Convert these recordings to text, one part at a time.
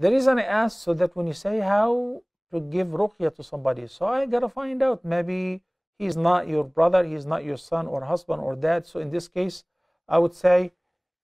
The reason I asked so that when you say how to give ruqya to somebody, so I gotta find out. Maybe he's not your brother, he's not your son or husband or dad. So in this case, I would say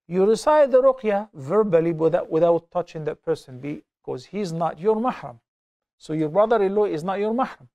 you recite the ruqya verbally without, without touching that person because he's not your mahram. So your brother-in-law is not your mahram.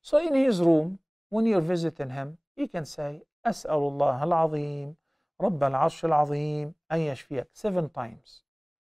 So in his room, when you're visiting him, he can say, As'alullah al-Azim, Rabb al-Arsh al-Azim, an yashfiyak, seven times.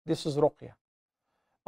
This is ruqya.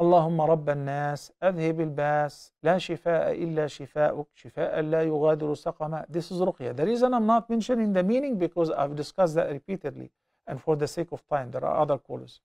اللهم رب الناس أذهب الباس لا شفاء إلا شفاءك شفاء لا يغادر سقما This is ruqya. The reason I'm not mentioning the meaning because I've discussed that repeatedly and for the sake of time there are other callers.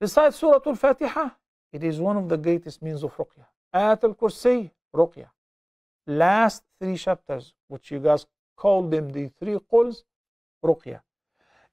Besides Surah Al-Fatiha, it is one of the greatest means of ruqya. Ayat al-Kursi, ruqya. Last three chapters, which you guys call them the three quls, ruqya.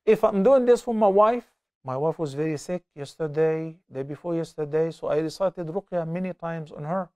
If I'm doing this for my wife, my wife was very sick yesterday, day before yesterday, so I recited ruqya many times on her.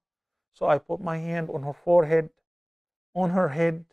So I put my hand on her forehead, on her head.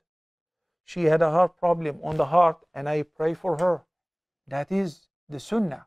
She had a heart problem on the heart, and I pray for her. That is the sunnah.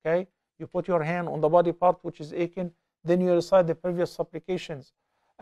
Okay? You put your hand on the body part which is aching, then you recite the previous supplications.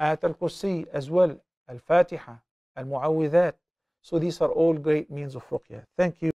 Ayat al-Kursi as well, Al-Fatiha, Al-Mu'awwidhat. So these are all great means of ruqya. Thank you.